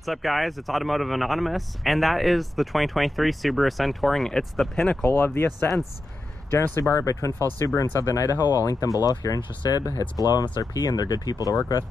what's up guys? It's Automotive Anonymous, and that is the 2023 Subaru Ascent Touring. It's the pinnacle of the Ascents. Generously borrowed by Twin Falls Subaru in Southern Idaho. I'll link them below if you're interested. It's below MSRP and they're good people to work with.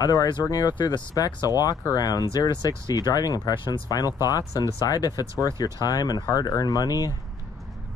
Otherwise, we're gonna go through the specs, a walk around, 0 to 60, driving impressions, final thoughts, and decide if it's worth your time and hard-earned money.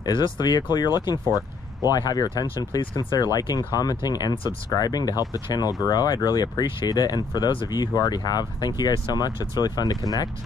Is this the vehicle you're looking for? While I have your attention, please consider liking, commenting, and subscribing to help the channel grow. I'd really appreciate it. And for those of you who already have, thank you guys so much. It's really fun to connect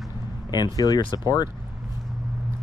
and feel your support.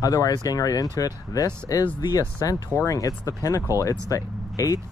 Otherwise, getting right into it, this is the Ascent Touring. It's the pinnacle. It's the eighth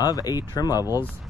of eight trim levels.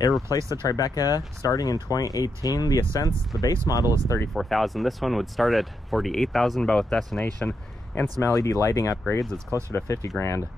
It replaced the Tribeca starting in 2018. The Ascents, the base model is 34,000. This one would start at 48,000, but with destination and some LED lighting upgrades, it's closer to 50 grand.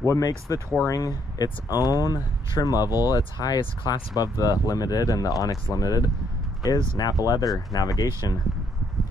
What makes the Touring its own trim level, its highest class above the Limited and the Onyx Limited, is Nappa leather navigation.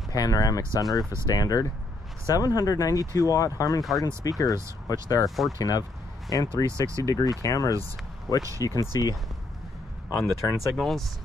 Panoramic sunroof is standard, 792 watt Harman Kardon speakers, which there are 14 of, and 360 degree cameras, which you can see on the turn signals,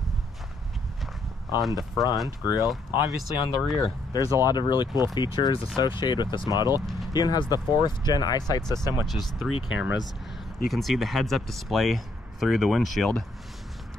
on the front grille, obviously on the rear. There's a lot of really cool features associated with this model. It even has the fourth gen eyesight system, which is three cameras. You can see the heads up display through the windshield.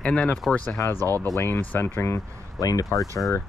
And then of course it has all the lane centering, lane departure,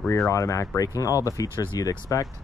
rear automatic braking, all the features you'd expect.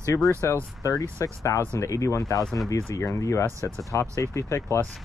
Subaru sells 36,000 to 81,000 of these a year in the US. It's a top safety pick. Plus,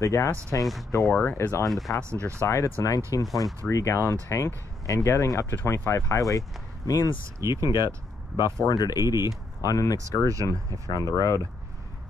the gas tank door is on the passenger side. It's a 19.3 gallon tank, and getting up to 25 highway means you can get about 480 on an excursion if you're on the road.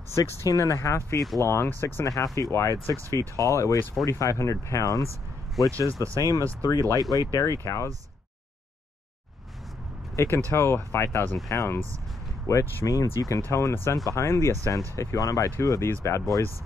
16 and a half feet long, six and a half feet wide, six feet tall. It weighs 4,500 pounds, which is the same as three lightweight dairy cows it can tow 5,000 pounds, which means you can tow an Ascent behind the Ascent if you want to buy two of these bad boys.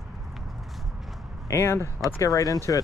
And let's get right into it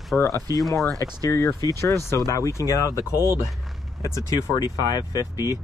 for a few more exterior features so that we can get out of the cold. It's a 245 50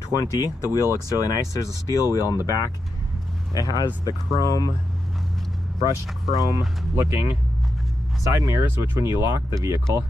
20. The wheel looks really nice. There's a steel wheel in the back. It has the chrome, brushed chrome looking side mirrors, which when you lock the vehicle,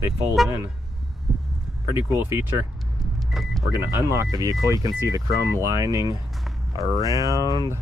they fold in. Pretty cool feature. We're gonna unlock the vehicle. You can see the chrome lining around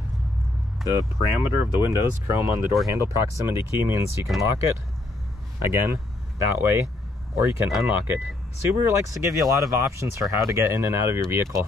the parameter of the windows. Chrome on the door handle. Proximity key means you can lock it, again, that way, or you can unlock it. Subaru likes to give you a lot of options for how to get in and out of your vehicle.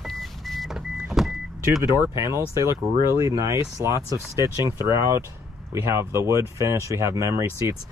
To the door panels, they look really nice. Lots of stitching throughout. We have the wood finish, we have memory seats.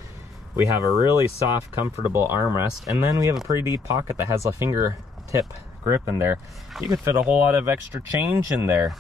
We have a really soft, comfortable armrest, and then we have a pretty deep pocket that has a finger tip grip in there. You could fit a whole lot of extra change in there.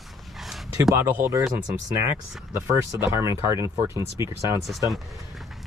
Two bottle holders and some snacks. The first of the Harman Kardon 14 speaker sound system.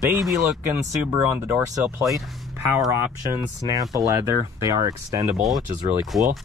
Baby looking Subaru on the door sill plate. Power options, Nappa leather. They are extendable, which is really cool.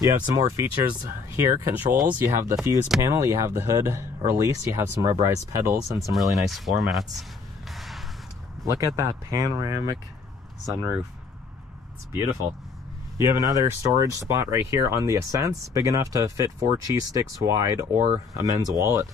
You have some more features here, controls. You have the fuse panel, you have the hood release, you have some rubberized pedals and some really nice floor mats. Look at that panoramic sunroof. It's beautiful. You have another storage spot right here on the Ascents, big enough to fit four cheese sticks wide or a men's wallet.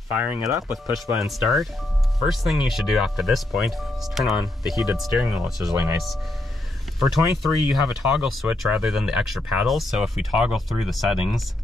Firing it up with push button start. First thing you should do after this point is turn on the heated steering wheel, which is really nice. For 23, you have a toggle switch rather than the extra paddles, so if we toggle through the settings,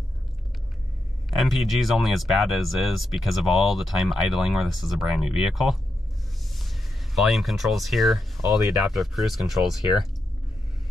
MPG is only as bad as is because of all the time idling where this is a brand new vehicle volume controls here, all the adaptive cruise controls here.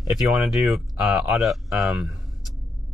If you want to do uh, auto um,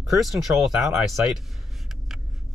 cruise control without eyesight,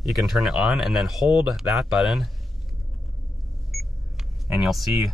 you can turn it on and then hold that button and you'll see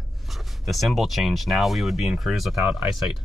the symbol change. Now we would be in cruise without eyesight.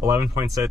11.6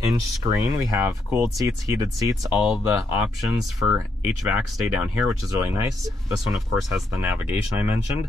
inch screen. We have cooled seats, heated seats, all the options for HVAC stay down here, which is really nice. This one, of course, has the navigation I mentioned.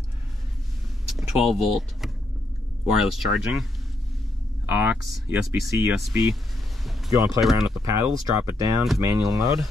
12 volt wireless charging, aux, USB-C, USB. If you want to play around with the paddles, drop it down to manual mode.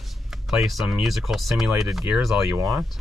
Play some musical simulated gears all you want.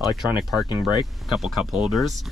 Electronic parking brake, a couple cup holders.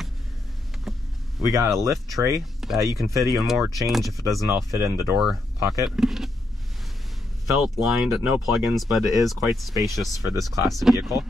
We got a lift tray that you can fit even more change if it doesn't all fit in the door pocket. Felt lined, no plugins, but it is quite spacious for this class of vehicle.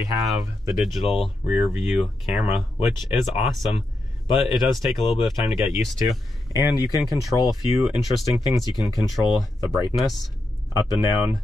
We have the digital rear view camera, which is awesome, but it does take a little bit of time to get used to. And you can control a few interesting things. You can control the brightness up and down,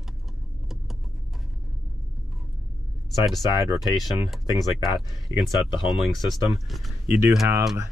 side to side, rotation, things like that. You can set up the HomeLink system. You do have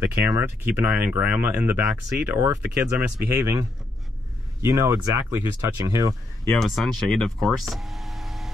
the camera to keep an eye on grandma in the back seat, or if the kids are misbehaving, you know exactly who's touching who. You have a sunshade, of course.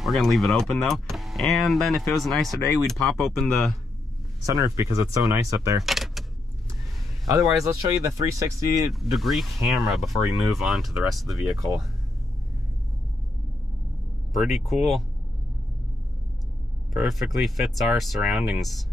We're gonna leave it open though. And then if it was a nicer day, we'd pop open the sunroof because it's so nice up there. Otherwise, let's show you the 360 degree camera before we move on to the rest of the vehicle. Pretty cool. Perfectly fits our surroundings.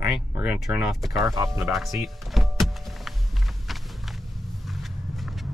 All right, we're gonna turn off the car, hop in the back seat.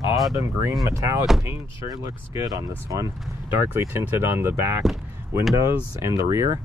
Autumn green metallic paint sure looks good on this one. Darkly tinted on the back windows and the rear.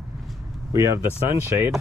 We have the sunshade.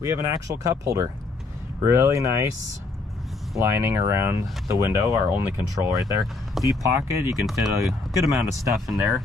We have an actual cup holder. Really nice lining around the window, our only control right there. Deep pocket, you can fit a good amount of stuff in there.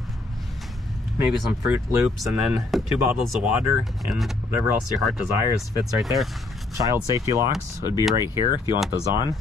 Maybe some Froot Loops and then two bottles of water and whatever else your heart desires fits right there. Child safety locks would be right here if you want those on.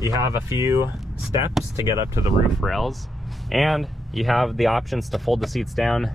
You have a few steps to get up to the roof rails and you have the options to fold the seats down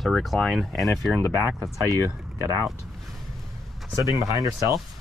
to recline and if you're in the back that's how you get out. Sitting behind yourself,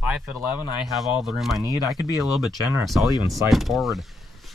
5 foot 11 I have all the room I need. I could be a little bit generous, I'll even slide forward.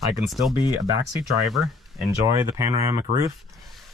I can still be a backseat driver, enjoy the panoramic roof,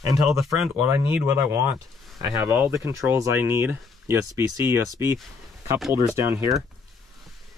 and tell the front what I need, what I want. I have all the controls I need, USB-C, USB, cup holders down here,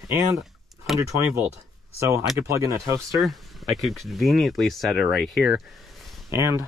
and 120 volt. So I could plug in a toaster, I could conveniently set it right here, and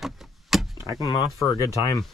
I can off for a good time.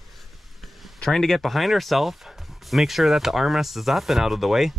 Trying to get behind herself, make sure that the armrest is up and out of the way.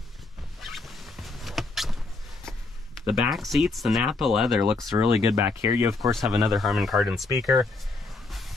The back seats, the Nappa leather looks really good back here. You of course have another Harman Kardon speaker,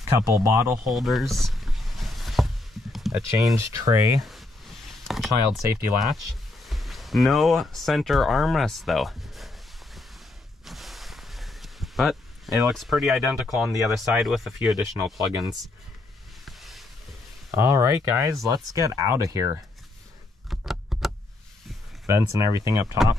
couple bottle holders, a change tray, child safety latch. No center armrest though. But it looks pretty identical on the other side with a few additional plugins. All right, guys, let's get out of here. Vents and everything up top.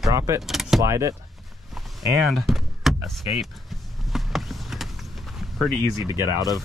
Drop it, slide it, and escape. Pretty easy to get out of.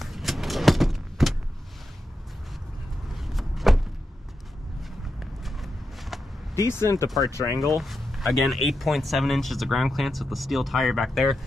Decent departure angle. Again, 8.7 inches of ground clearance with the steel tire back there.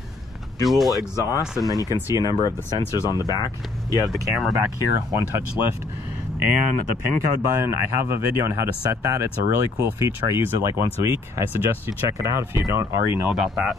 Dual exhaust, and then you can see a number of the sensors on the back. You have the camera back here, one touch lift, and the pin code button. I have a video on how to set that. It's a really cool feature. I use it like once a week. I suggest you check it out if you don't already know about that.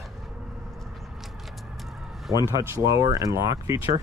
One touch lower and lock feature.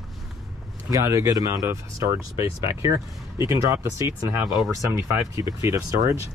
Got a good amount of storage space back here. You can drop the seats and have over 75 cubic feet of storage.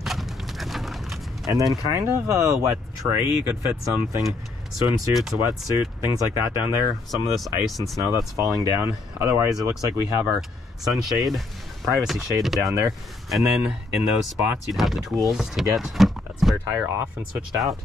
And then kind of a wet tray. You could fit something, swimsuits, a wetsuit, things like that down there. Some of this ice and snow that's falling down. Otherwise, it looks like we have our sunshade, privacy shade down there. And then in those spots, you'd have the tools to get that spare tire off and switched out.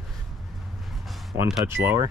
One touch lower.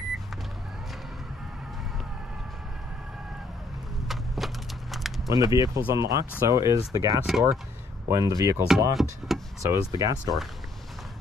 When the vehicle's unlocked, so is the gas door. When the vehicle's locked, so is the gas door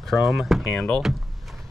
chrome handle.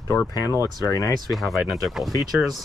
Door panel looks very nice. We have identical features.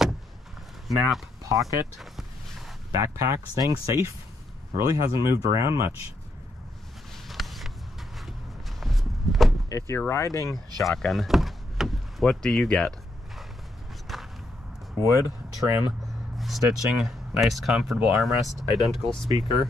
Map pocket. Backpack staying safe. Really hasn't moved around much. If you're riding shotgun, what do you get? Wood, trim, stitching, nice comfortable armrest, identical speaker,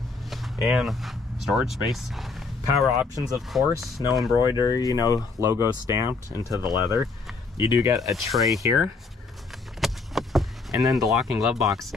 and storage space. Power options, of course, no embroidery, no logo stamped into the leather. You do get a tray here. And then the locking glove box,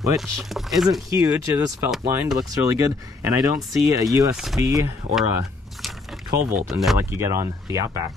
which isn't huge. It is felt lined, looks really good. And I don't see a USB or a 12 volt in there like you get on the Outback.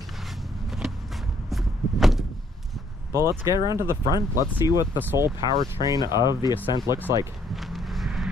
But let's get around to the front. Let's see what the sole powertrain of the Ascent looks like.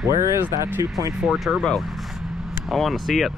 Where is that 2.4 turbo? I want to see it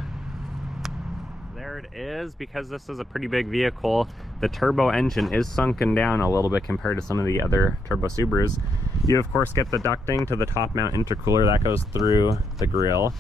is because this is a pretty big vehicle the turbo engine is sunken down a little bit compared to some of the other turbo Subarus You of course get the ducting to the top mount intercooler that goes through the grill.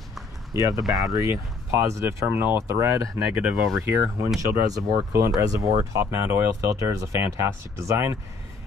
You have the battery, positive terminal with the red, negative over here, windshield reservoir, coolant reservoir, top mount oil filter is a fantastic design.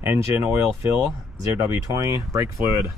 Engine oil fill, 0W20, brake fluid.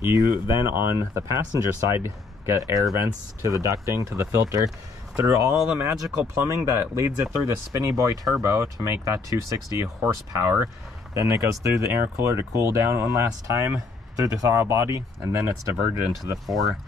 You then on the passenger side get air vents to the ducting, to the filter, through all the magical plumbing that leads it through the Spinny Boy turbo to make that 260 horsepower. Then it goes through the air cooler to cool down one last time through the throttle body, and then it's diverted into the four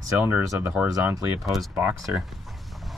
cylinders of the horizontally opposed boxer.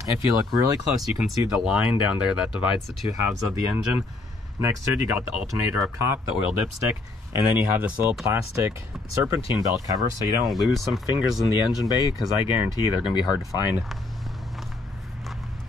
If you look really close, you can see the line down there that divides the two halves of the engine. Next to it, you got the alternator up top, the oil dipstick, and then you have this little plastic serpentine belt cover so you don't lose some fingers in the engine bay because I guarantee they're gonna be hard to find.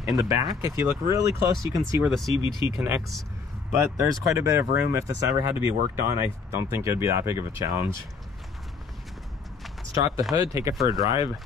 In the back, if you look really close, you can see where the CVT connects but there's quite a bit of room. If this ever had to be worked on, I don't think it would be that big of a challenge. Let's drop the hood, take it for a drive.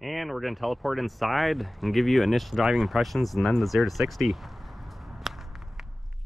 And we're gonna teleport inside and give you initial driving impressions and then the zero to 60.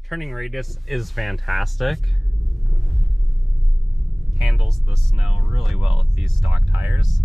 Turning radius is fantastic. Handles the snow really well with these stock tires.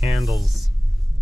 handles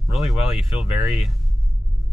really well. You feel very,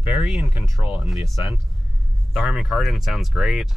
very in control in the ascent. The Harman Kardon sounds great.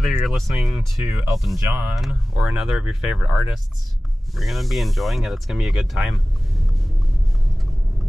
Whether you're listening to Elton John or another of your favorite artists, you're gonna be enjoying it. It's gonna be a good time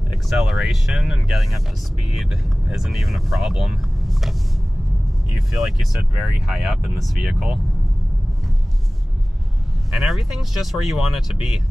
acceleration and getting up to speed isn't even a problem. You feel like you sit very high up in this vehicle. And everything's just where you want it to be.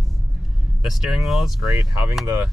The steering wheel is great. Having the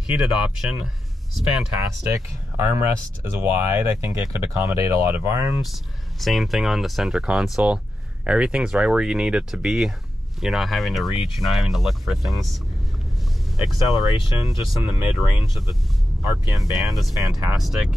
heated option is fantastic. Armrest is wide. I think it could accommodate a lot of arms. Same thing on the center console. Everything's right where you need it to be. You're not having to reach, you're not having to look for things acceleration just in the mid range of the RPM band is fantastic.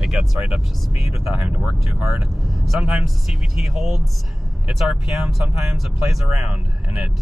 It gets right up to speed without having to work too hard. Sometimes the CVT holds its RPM, sometimes it plays around and it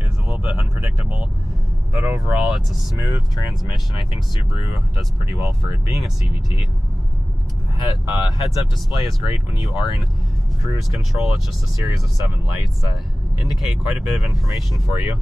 is a little bit unpredictable. But overall, it's a smooth transmission. I think Subaru does pretty well for it being a CVT. Uh, heads up display is great when you are in cruise control. It's just a series of seven lights that indicate quite a bit of information for you.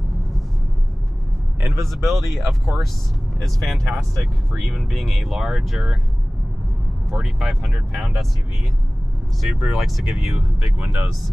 Invisibility, of course, is fantastic for even being a larger 4,500 pound SUV. Subaru likes to give you big windows.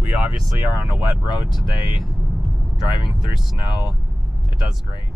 We obviously are on a wet road today, driving through snow. It does great.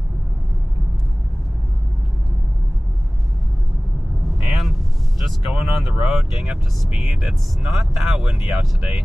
And just going on the road, getting up to speed. It's not that windy out today.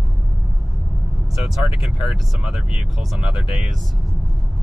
So it's hard to compare it to some other vehicles on other days.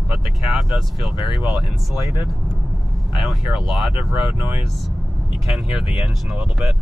But the cab does feel very well insulated. I don't hear a lot of road noise. You can hear the engine a little bit.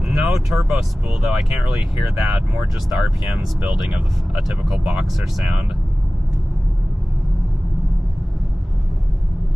No turbo spool though, I can't really hear that. More just the RPMs building of a typical boxer sound.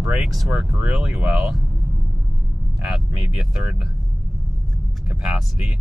Brakes work really well at maybe a third capacity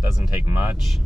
doesn't take much.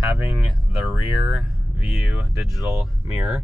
Having the rear view digital mirror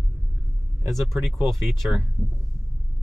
is a pretty cool feature.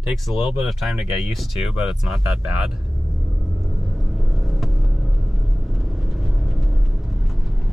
Takes a little bit of time to get used to, but it's not that bad.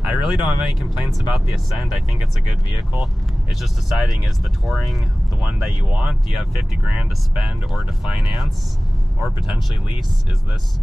I really don't have any complaints about the Ascent. I think it's a good vehicle. It's just deciding is the Touring the one that you want? Do you have 50 grand to spend or to finance or potentially lease? Is this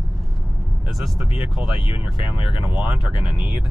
is this the vehicle that you and your family are going to want, are going to need?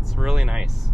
It's really nice.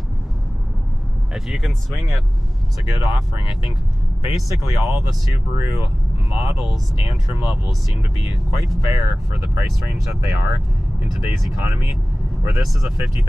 If you can swing it, it's a good offering. I think basically all the Subaru models and trim levels seem to be quite fair for the price range that they are in today's economy. Where this is a $50,000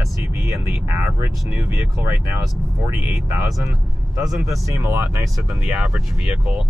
SUV and the average new vehicle right now is 48,000. Doesn't this seem a lot nicer than the average vehicle?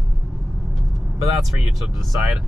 But that's for you to decide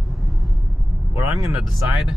what I'm going to decide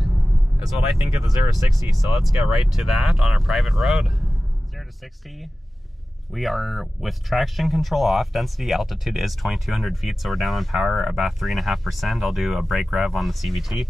is what I think of the 0 60. So let's get right to that on our private road. 0 to 60, We are with traction control off. Density altitude is 2200 feet, so we're down on power about 3.5%. I'll do a brake rev on the CVT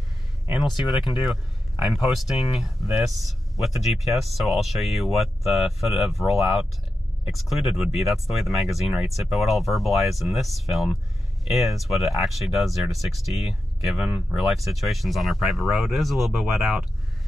and we'll see what it can do. I'm posting this with the GPS, so I'll show you what the foot of rollout excluded would be. That's the way the magazine rates it, but what I'll verbalize in this film is what it actually does 0 to 60 given real life situations on our private road. It is a little bit wet out.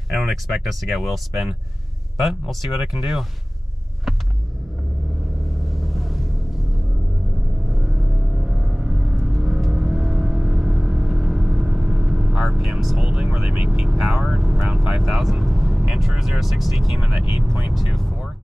I don't expect us to get wheel spin, but we'll see what it can do. 360 came in at 8.24.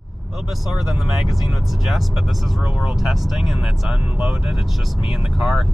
A little bit slower than the magazine would suggest, but this is real world testing and it's unloaded. It's just me in the car.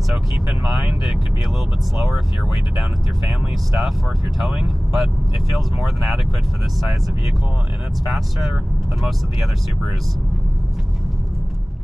So keep in mind it could be a little bit slower if you're weighted down with your family stuff or if you're towing, but it feels more than adequate for this size of vehicle and it's faster than most of the other Subarus.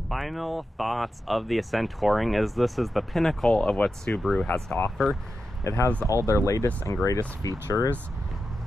Final thoughts of the Ascent Touring is this is the pinnacle of what Subaru has to offer. It has all their latest and greatest features.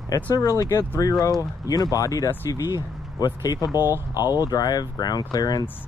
It's a really good three-row unibodied SUV with capable all-wheel drive, ground clearance,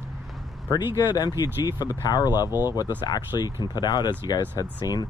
pretty good MPG for the power level, what this actually can put out as you guys had seen.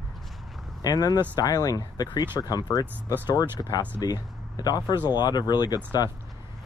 And then the styling, the creature comforts, the storage capacity, it offers a lot of really good stuff.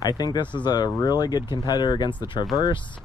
I think this is a really good competitor against the Traverse,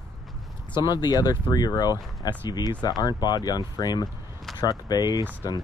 some of the other three-row SUVs that aren't body on frame, truck based, and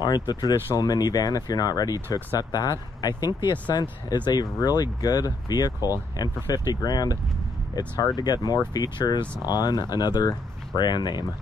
aren't the traditional minivan if you're not ready to accept that. I think the Ascent is a really good vehicle and for 50 grand it's hard to get more features on another brand name.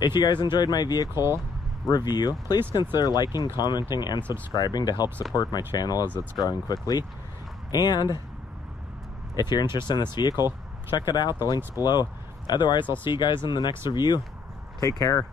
If you guys enjoyed my vehicle review, please consider liking, commenting, and subscribing to help support my channel as it's growing quickly. And if you're interested in this vehicle, check it out. The link's below. Otherwise, I'll see you guys in the next review. Take care.